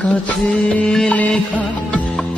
কাছে লেখা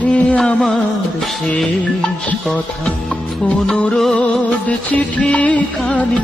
এ আমার শেষ কথা। অনুরোধ চিঠি খানি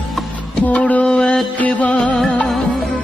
পড়ো একবার।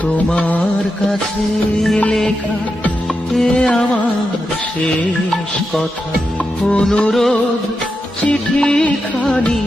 তোমার কাছে লেখা এ আমার শেষ কথা। অনুরোধ চিঠি খানি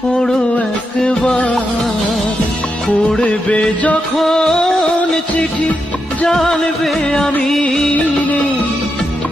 পড়ো একবার। পড়বে যখন চিঠি জানবে আমি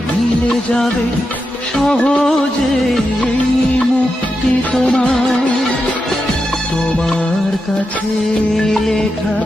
মিলে যাবে সহজে মুক্তি তোমার। তোমার কাছে লেখা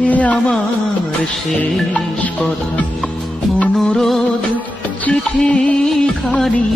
এ আমার শেষ কথা। অনুরোধ চিঠি খানি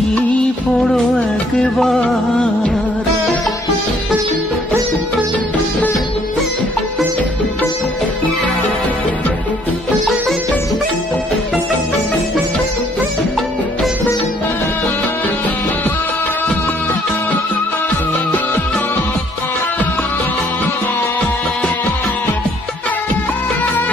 পড়ো একবার।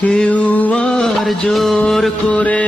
কেউ আর জোর করে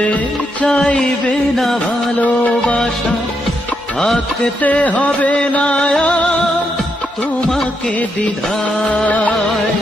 চাইবে না ভালোবাসা। থাকতে হবে না তোমাকে দ্বিধায়।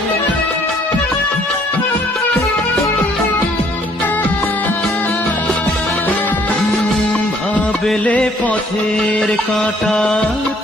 ভাবলে পথের কাঁটা,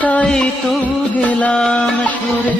তাই তো গেলাম সরে।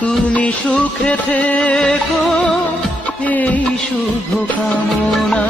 তুমি সুখে থেকো শুভ কামনা,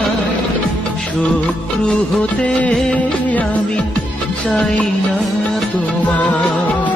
শত্রু হতে আমি চাই না তোমার।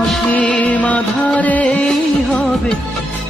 অসীম আধারেই হবে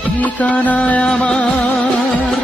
ঠিকানায় আমার।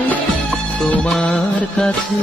তোমার কাছে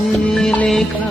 লেখা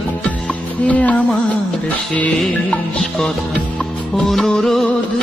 এ আমার শেষ কথা। অনুরোধ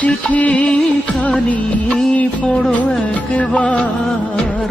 চিঠি খানি পড়ো একবার।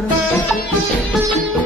Thank you.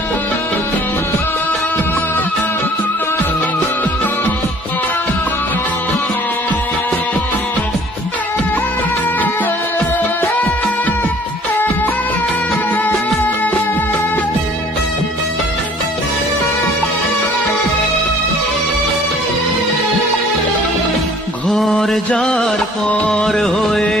ঘর যার পর হয়ে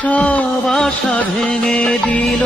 সব আশা ভেঙে দিল।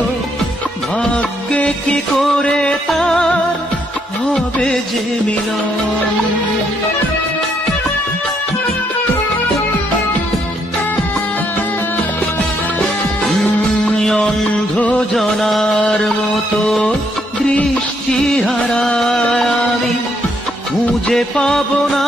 ভাগ্যে কি করে তার হবে যে মিলন? অন্ধ জনার মতো দৃষ্টি হারায় আমি। খুঁজে পাবো না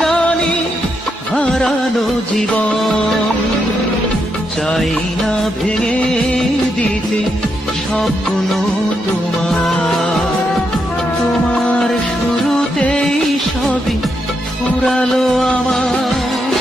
জানি হারানো জীবন। চাই না ভেঙে দিতে স্বপ্ন তোমার। তোমার শুরুতেই সবই ফুরালো আমার।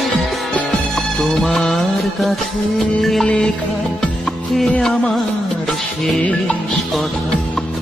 তোমার কাছে লেখা এ আমার শেষ কথা।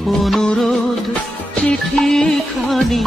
অনুরোধ, চিঠিখানি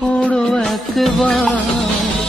পড়ো একবার।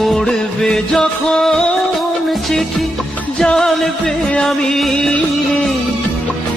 পড়বে যখন চিঠি জানবে আমি।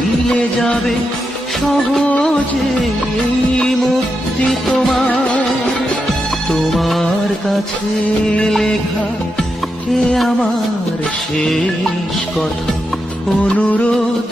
মিলে যাবে সহজে মুক্তি তোমার। তোমার কাছে লেখা কে আমার শেষ কথা? অনুরোধ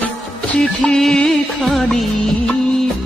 চিঠি খানি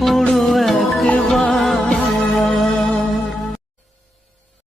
পড়ো